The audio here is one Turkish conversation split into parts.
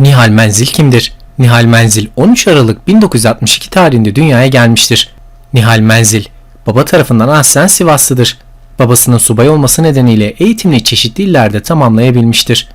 Nihal Menzil kimdir? Nihal Menzil 13 Aralık 1962 tarihinde dünyaya gelmiştir. Nihal Menzil, baba tarafından aslen Sivaslıdır. Babasının subay olması nedeniyle eğitimini çeşitli illerde tamamlayabilmiştir.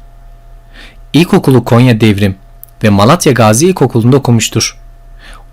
İlkokulu Konya Devrim ve Malatya Gazi İlkokulu'nda okumuştur.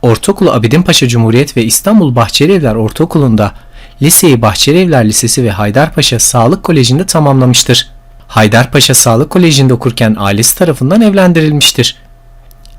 Ortaokulu Abidinpaşa Cumhuriyet ve İstanbul Bahçelievler Ortaokulu'nda, liseyi Bahçelievler Lisesi ve Haydarpaşa Sağlık Koleji'nde tamamlamıştır. Haydarpaşa Sağlık Koleji'nde okurken ailesi tarafından evlendirilmiştir.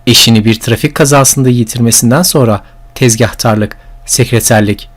Eşini bir trafik kazasında yitirmesinden sonra tezgahtarlık, sekreterlik,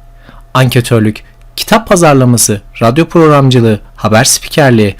anketörlük, kitap pazarlaması, radyo programcılığı, haber spikerliği,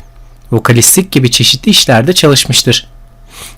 vokalistlik gibi çeşitli işlerde çalışmıştır.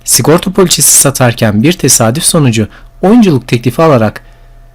Sigorta poliçesi satarken bir tesadüf sonucu oyunculuk teklifi alarak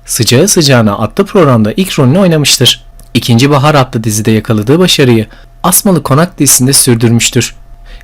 Sıcağı Sıcağına adlı programda ilk rolünü oynamıştır. İkinci Bahar adlı dizide yakaladığı başarıyı Asmalı Konak dizisinde sürdürmüştür.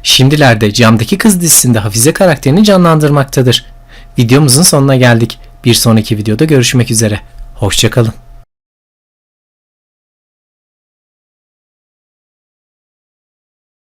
Şimdilerde Camdaki Kız dizisinde Hafize karakterini canlandırmaktadır. Videomuzun sonuna geldik. Bir sonraki videoda görüşmek üzere. Hoşçakalın.